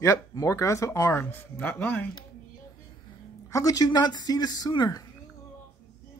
Yep, more guys with arms. Not lying. How could you not see this sooner?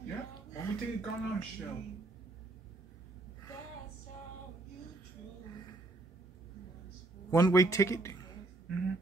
Yep, on show. One way ticket. Mm -hmm.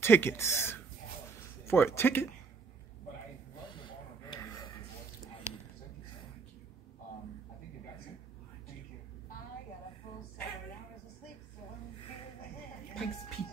Tickets. For a ticket. Pikes Peak.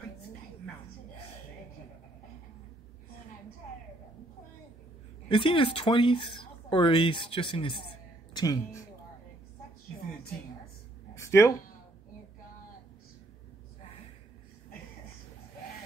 Pikes Peak Mountain. Is he in his 20s or he's just in his teens? He's in the teens. Still?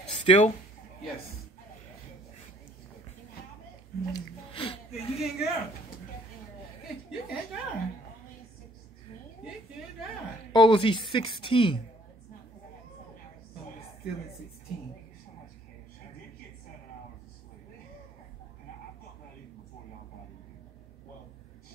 Still? Yes. Yeah, you can't go. You can't go. You can't go. Oh, is he 16? Oh, he's still in 16.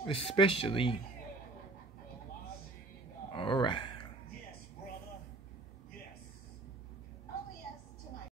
Especially.